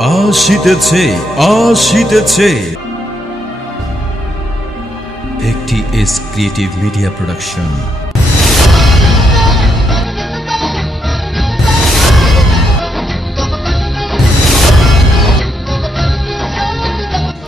আসিতেছে আসিতেছে। একটি S creative media production.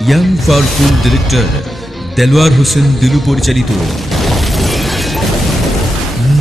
Young powerful director Delowar Hossain Dilu পরিচালিত।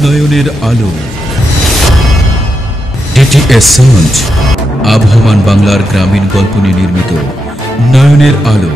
নয়নের আলো। DTS sound. আবহমান বাংলার গ্রামীণ গল্প নিয়ে নির্মিত Nayaner Alo.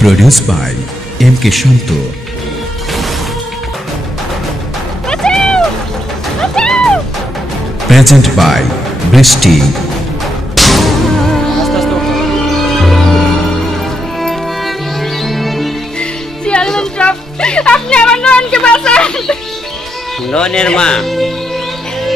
Produce by M K Shanto present by Brishti নয়নের মা।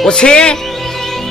ও সে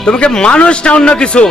তোমাকে মানুষ না অন্য কিছু?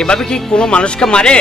এভাবে কি কোনো মানুষকে মারে?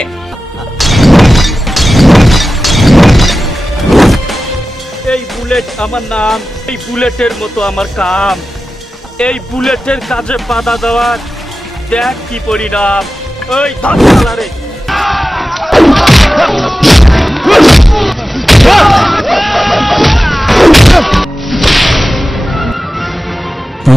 এই বুলেট আমার নাম, এই বুলেটের মতো আমার কাম। এই বুলেটের কাজে বাধা দেওয়ার দেখ কি পরিণাম। ওই রে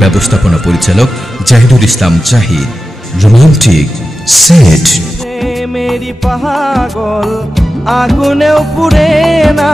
ব্যবস্থাপনা পরিচালক জাহিদুল ইসলাম জাহিদ। Romantic set. প্রেমেরই পাগল, আগুনেও পুড়ে না।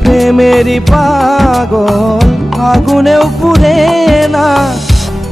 প্রেমেরই পাগল, আগুনেও পুড়ে না।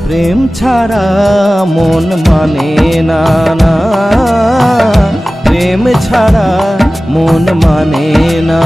প্রেম ছাড়া মন মানে না না। প্রেম ছাড়া মন মানে না।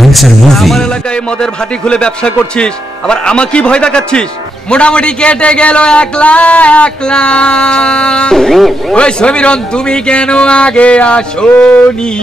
অ্যাডভেঞ্চার মুভি আমার এলাকায় মদের ভাটি খুলে ব্যবসা করছিস আবার আমাকেই ভয় দেখাচ্ছিস? মোটামুটি কেটে গেল একলা একলা। ওই সমীরন তুমি কেন আগে আসোনি?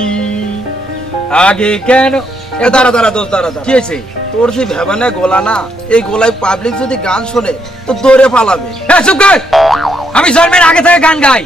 আগে কেন? এ দাঁড়া দাঁড়া দোষ দাঁড়া দাঁড়া। কি হয়েছে? তোর যে ভেবানে গোলা না এই গোলায় পাবলিক যদি গান শোনে তো দৌড়ে পালাবে। এ, চুপ কর! আমি জন্মের আগে থেকে গান গাই।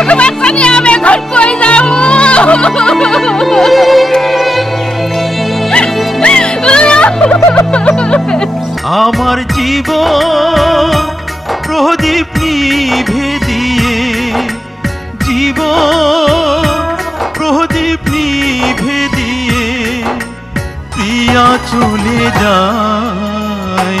প্রিয়া চলে যায়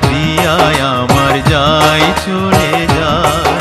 প্রিয়ায় আমার যায় চলে যায়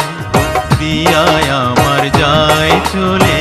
প্রিয়ায় আমার যায় চলে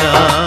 যায়।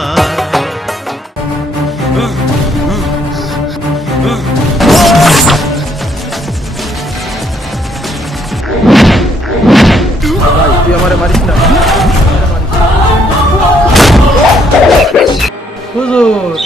হুজুর।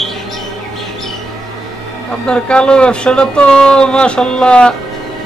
আপনার কালো ব্যবসাটা তো মাশাল্লাহ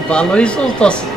ভালোই চলতেছে।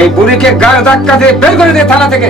এই বুড়িকে গায়ে ধাক্কা দিয়ে বের করে দে থানা থেকে।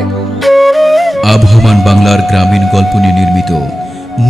আবহমান বাংলার গ্রামীণ গল্প নিয়ে নির্মিত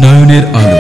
নয়নের আলো।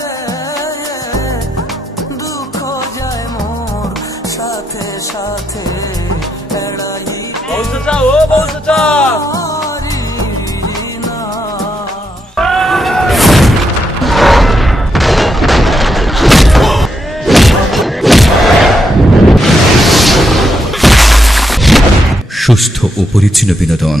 সুস্থ ও পরিচ্ছন্ন বিনোদন।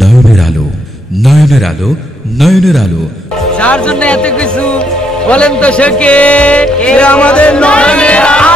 নয়নের আলো নয়নের আলো নয়নের আলো। যার জন্য এত কিছু বলেন তো সে কে? আমাদের নয়নের আলো।